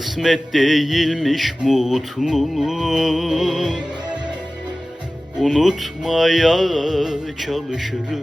Kısmet değilmiş mutluluk. Unutmaya çalışırım.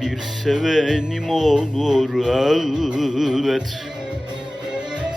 Bir sevenim olur elbet.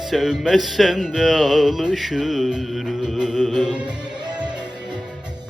Sevmezsen de alışırım.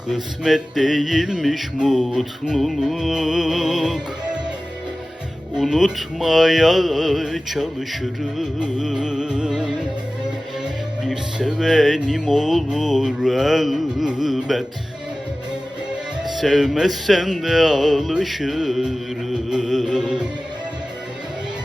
Kısmet değilmiş mutluluk Unutmaya çalışırım. Bir sevenim olur elbet. Sevmezsen de alışırım.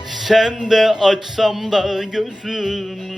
Sen de açsam da gözümü.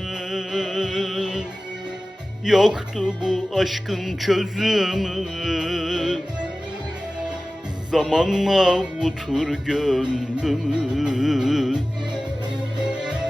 Yoktu bu aşkın çözümü Zamanla avutur gönlümü.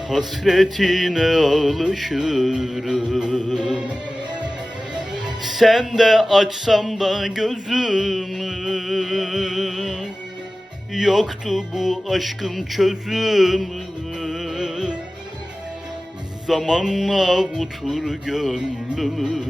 Hasretine alışırım. Sen de açsam da gözümü. Yoktu bu aşkın çözümü. Zamanla avutur gönlümü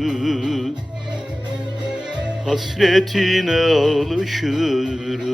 Hasretine alışırım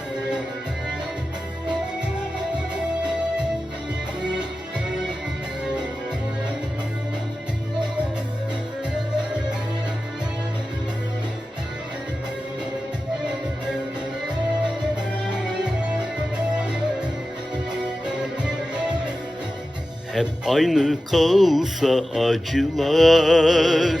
Hep aynı kalsa acılar.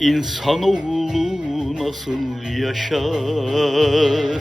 İnsanoğlu nasıl yaşar?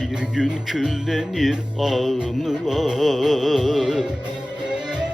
Bir gün küllenir anılar.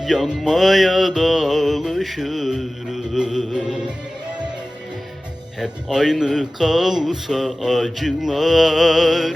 Yanmaya da alışırım Hep aynı kalsa acılar.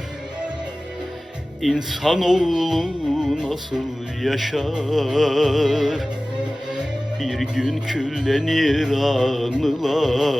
İnsanoğlu nasıl yaşar. Bir gün küllenir anılar.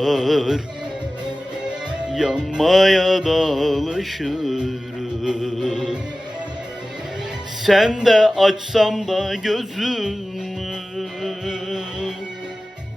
Yanmaya da Sen de açsam da gözümü.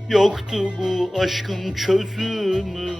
Yoktu bu aşkın çözümü.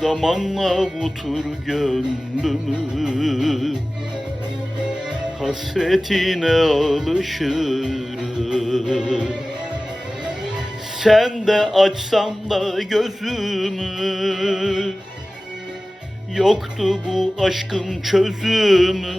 Zamanla avutur gönlümü Hasretine alışırım. Sen de açsan da gözümü. Yoktu bu aşkın çözümü.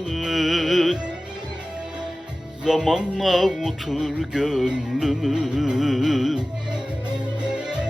Zamanla avutur gönlümü.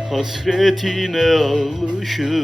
Hasretine alışırım